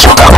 しょうか。